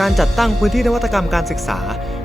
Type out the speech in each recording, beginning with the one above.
การจัดตั้งพื้นที่นวัตกรรมการศึกษา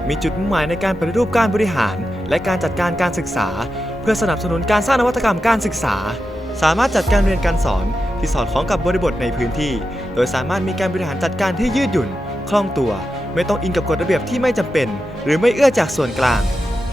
มีจุดมุ่งหมายในการปฏิรูปการบริหาร และการจัดการการศึกษา เพื่อสนับสนุนการสร้างนวัตกรรมการศึกษา สามารถจัดการเรียนการสอนที่สอดคล้องกับบริบทในพื้นที่ โดยสามารถมีการบริหารจัดการที่ยืดหยุ่น คล่องตัว ไม่ต้องอิงกับกฎระเบียบที่ไม่จำเป็น หรือไม่เอื้อจากส่วนกลาง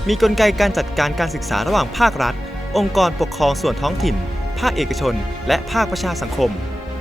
มีกลไกการจัดการการศึกษาระหว่างภาครัฐ องค์กรปกครองส่วนท้องถิ่น ภาคเอกชน และภาคประชาสังคม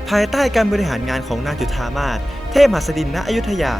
ภายใต้การบริหารงานของนางจุธามาศ เทพมหัสดินณอยุธยา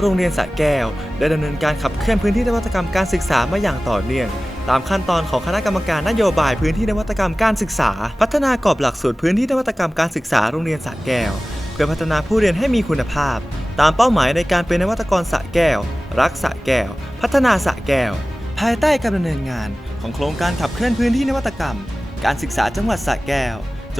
โรงเรียนสระแก้ว ได้ดำเนินการขับเคลื่อนพื้นที่นวัตกรรมการศึกษามาอย่างต่อเนื่อง ตามขั้นตอนของคณะกรรมการนโยบายพื้นที่นวัตกรรมการศึกษา พัฒนากรอบหลักสูตรพื้นที่นวัตกรรมการศึกษาโรงเรียนสระแก้ว เพื่อพัฒนาผู้เรียนให้มีคุณภาพ ตามเป้าหมายในการเป็นนวัตกรสระแก้ว รักสระแก้ว พัฒนาสระแก้ว ภายใต้การดำเนินงานของโครงการขับเคลื่อนพื้นที่นวัตกรรม การศึกษาจังหวัดสระแก้ว จ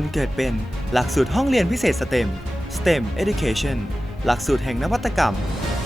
นเกิดเป็นหลักสูตรห้องเรียนพิเศษ STEM STEM Education หลักสูตรแห่งนวัตกรรม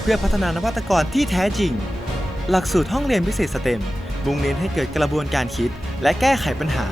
เพื่อพัฒนานวัตกรที่แท้จริง หลักสูตรห้องเรียนพิเศษ STEM มุ่งเน้นให้เกิดกระบวนการคิด และแก้ไขปัญหา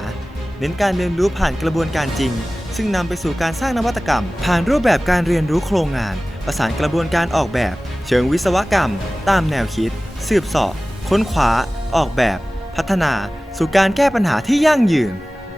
เน้นการเรียนรู้ผ่านกระบวนการจริง ซึ่งนำไปสู่การสร้างนวัตกรรม ผ่านรูปแบบการเรียนรู้โครงงาน ประสานกระบวนการออกแบบ เชิงวิศวกรรม ตามแนวคิด สืบสอบค้นคว้า ออกแบบ พัฒนา สู่การแก้ปัญหาที่ยั่งยืน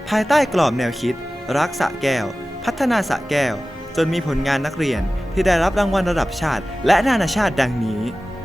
ภายใต้กรอบแนวคิด รักสระแก้ว พัฒนาสะแก้ว จนมีผลงานนักเรียน ที่ได้รับรางวัลระดับชาติ และนานาชาติดังนี้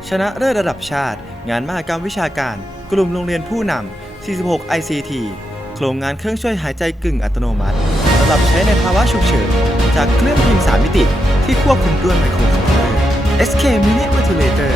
ชนะเลิศระดับชาติ งานมหกรรมวิชาการ กลุ่มโรงเรียนผู้นำ 46 ICT โครงงานเครื่องช่วยหายใจกึ่งอัตโนมัติสำหรับใช้ในภาวะฉุกเฉิน จากเครื่องพิมพ์3มิติ ที่ควบคุมด้วยไมโครคอนโทรลเลอร์ SK Mini Ventilator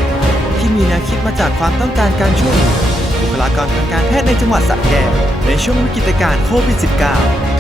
ที่มีแนวคิดมาจากความต้องการการช่วยเหลือบุคลากรทางการแพทย์ในจังหวัดสระแก้วในช่วงวิกฤตการณ์โควิด -19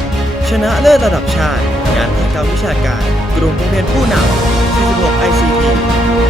ชนะเลิศระดับชาติ งานมหกรรมวิชาการ กลุ่มโรงเรียนผู้นำ46 ICT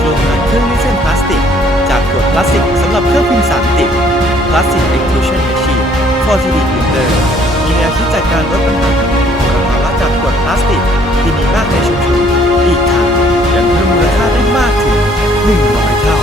โรงงานเครื่องรีดเส้นพลาสติก จากขวดพลาสติกสำหรับเครื่องพิมพ์สามมิติ Plastic Extrusion Machine 4 d Printer มีแนวคิดจัดการลดปัญหามลภาวะจากขวดพลาสติก ที่มีมากในชุมชนอีกทั้งยังเพิ่มมูลค่าได้มากถึง 100 เท่า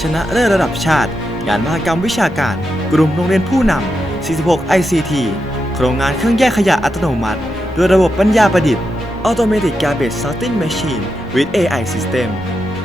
ชนะเลิศระดับชาติ งานมหกรรมวิชาการ กลุ่มโรงเรียนผู้นำ46 ICT โครงงานเครื่องแยกขยะอัตโนมัติ ด้วยระบบปัญญาประดิษฐ์ Automatic Garbage Sorting Machine with AI System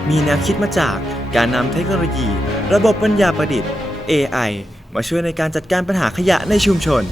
มีแนวคิดมาจากการนำเทคโนโลยี ระบบปัญญาประดิษฐ์ AI มาช่วยในการจัดการปัญหาขยะในชุมชน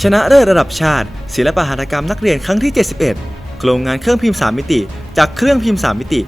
ชนะเลิศระดับชาติ ศิลปหัตถกรรมนักเรียนครั้งที่ 71 โครงงานเครื่องพิมพ์ 3 มิติ จากเครื่องพิมพ์ 3 มิติ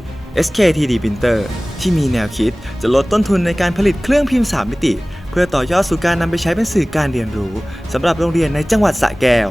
SKTD Printer ที่มีแนวคิดจะลดต้นทุนในการผลิตเครื่องพิมพ์ 3 มิติ พื่อต่อยอดสู่การนำไปใช้เป็นสื่อการเรียนรู้สำหรับโรงเรียนในจังหวัดสระแก้ว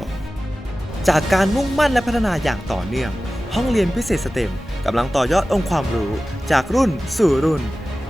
จากการมุ่งมั่นและพัฒนาอย่างต่อเนื่อง ห้องเรียนพิเศษสเต็มกำลังต่อยอดองค์ความรู้ จากรุ่นสู่รุ่น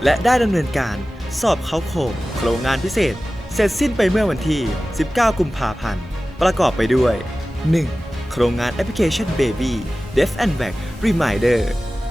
และได้ดำเนินการสอบเข้าโครงโครงงานพิเศษ เสร็จสิ้นไปเมื่อวันที่ 19 กุมภาพันธ์ ประกอบไปด้วย 1. โครงงานแอปพลิเคชัน Baby Deaf and Back Reminder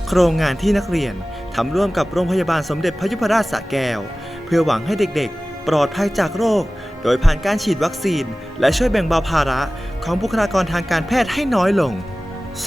โครงงานที่นักเรียนทำร่วมกับโรงพยาบาลสมเด็จพระยุพราชสระแก้ว เพื่อหวังให้เด็กๆ ปลอดภัยจากโรค โดยผ่านการฉีดวัคซีน และช่วยแบ่งเบาภาระของบุคลากรทางการแพทย์ให้น้อยลง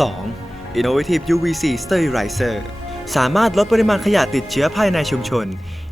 2. Innovative UVC Sterilizer สามารถลดปริมาณขยะติดเชื้อภายในชุมชน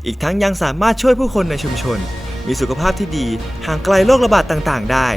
อีกทั้งยังสามารถช่วยผู้คนในชุมชน มีสุขภาพที่ดี ห่างไกลโรคระบาดต่างๆ ได้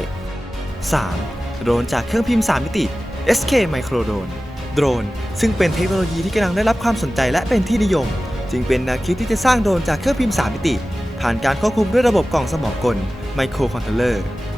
3. โดรนจากเครื่องพิมพ์ 3 มิติ SK Micro Drone โดรน ซึ่งเป็นเทคโนโลยีที่กำลังได้รับความสนใจและเป็นที่นิยม จึงเป็นแนวคิดที่จะสร้างโดรนจากเครื่องพิมพ์ 3 มิติ ผ่านการควบคุมด้วยระบบกล่องสมองกล Micro Controller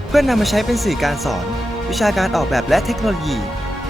เพื่อนำมาใช้เป็นสื่อการสอน วิชาการออกแบบและเทคโนโลยี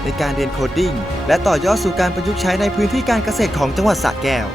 ในการเรียนโคดดิ้งและต่อยอดสู่การประยุกต์ใช้ในพื้นที่การเกษตรของจังหวัดสระแก้ว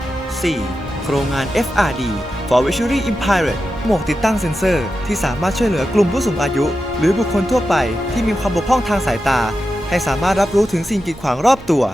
4. โครงงาน FRD for Visually Impaired หมวกติดตั้งเซ็นเซอร์ ที่สามารถช่วยเหลือกลุ่มผู้สูงอายุ หรือบุคคลทั่วไปที่มีความบกพร่องทางสายตา ให้สามารถรับรู้ถึงสิ่งกีดขวางรอบตัว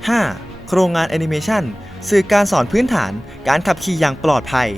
5. โครงงานแอนิเมชันสื่อการสอนพื้นฐาน การขับขี่อย่างปลอดภัย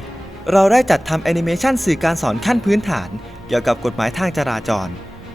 เราได้จัดทำแอนิเมชันสื่อการสอนขั้นพื้นฐาน เกี่ยวกับกฎหมายทางจราจร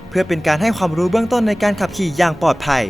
เพื่อเป็นการให้ความรู้เบื้องต้นในการขับขี่อย่างปลอดภัย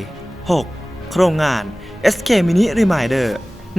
6. โครงงาน SK Mini Reminder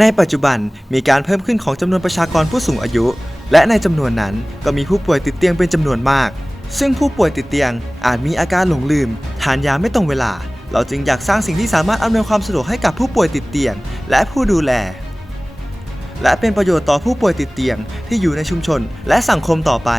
ในปัจจุบันมีการเพิ่มขึ้นของจำนวนประชากรผู้สูงอายุ และในจำนวนนั้นก็มีผู้ป่วยติดเตียงเป็นจำนวนมาก ซึ่งผู้ป่วยติดเตียงอาจมีอาการหลงลืม ทานยาไม่ตรงเวลา เราจึงอยากสร้างสิ่งที่สามารถอำนวยความสะดวกให้กับผู้ป่วยติดเตียง และผู้ดูแล และเป็นประโยชน์ต่อผู้ป่วยติดเตียงที่อยู่ในชุมชนและสังคมต่อไป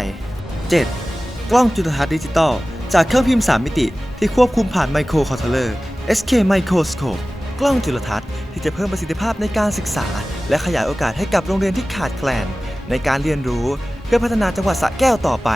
7. กล้องจุลทรรศน์ดิจิตอลจากเครื่องพิมพ์ 3 มิติที่ควบคุมผ่านไมโครคอนโทรลเลอร์ SK Microscope กล้องจุลทรรศน์ที่จะเพิ่มประสิทธิภาพในการศึกษา และขยายโอกาสให้กับโรงเรียนที่ขาดแคลน ในการเรียนรู้เพื่อพัฒนาจังหวัดสระแก้วต่อไป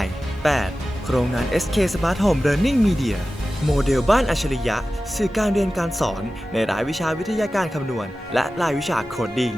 8. โครงงาน SK Smart Home Learning Media โมเดลบ้านอัจฉริยะ สื่อการเรียนการสอนในรายวิชาวิทยาการคำนวณ และรายวิชาโคดดิ้ง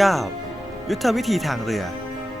9. ยุทธวิธีทางเรือ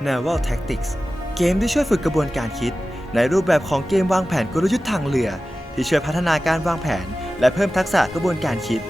Naval Tactics เกมที่ช่วยฝึกกระบวนการคิด ในรูปแบบของเกมวางแผนกลยุทธ์ทางเรือ ที่ช่วยพัฒนาการวางแผน และเพิ่มทักษะกระบวนการคิด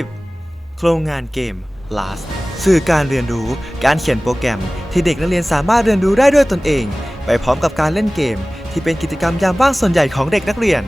10. โครงงานเกม Last สื่อการเรียนรู้ การเขียนโปรแกรม ที่เด็กนักเรียนสามารถเรียนรู้ได้ด้วยตนเอง ไปพร้อมกับการเล่นเกม ที่เป็นกิจกรรมยามว่างส่วนใหญ่ของเด็กนักเรียน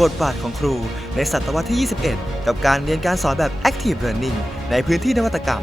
บทบาทของครูในศตวรรษที่ 21 กับการเรียนการสอนแบบ Active Learning ในพื้นที่นวัตกรรม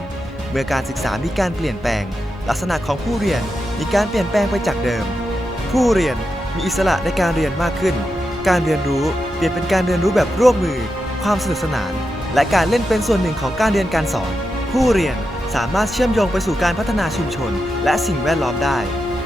มื่อการศึกษามีการเปลี่ยนแปลง ลักษณะของผู้เรียนมีการเปลี่ยนแปลงไปจากเดิม ผู้เรียนมีอิสระในการเรียนมากขึ้น การเรียนรู้เปลี่ยนเป็นการเรียนรู้แบบร่วมมือ ความสนุกสนาน และการเล่นเป็นส่วนหนึ่งของการเรียนการสอน ผู้เรียนสามารถเชื่อมโยงไปสู่การพัฒนาชุมชน และสิ่งแวดล้อมได้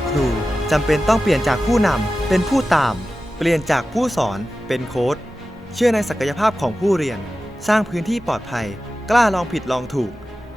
ครูจำเป็นต้องเปลี่ยนจากผู้นำเป็นผู้ตาม เปลี่ยนจากผู้สอนเป็นโค้ดเชื่อในศักยภาพของผู้เรียน สร้างพื้นที่ปลอดภัย กล้าลองผิดลองถูก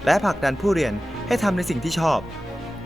และผลักดันผู้เรียนให้ทำในสิ่งที่ชอบ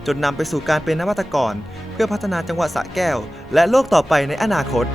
จนนำไปสู่การเป็นนวัตกร เพื่อพัฒนาจังหวัดสระแก้ว และโลกต่อไปในอนาคต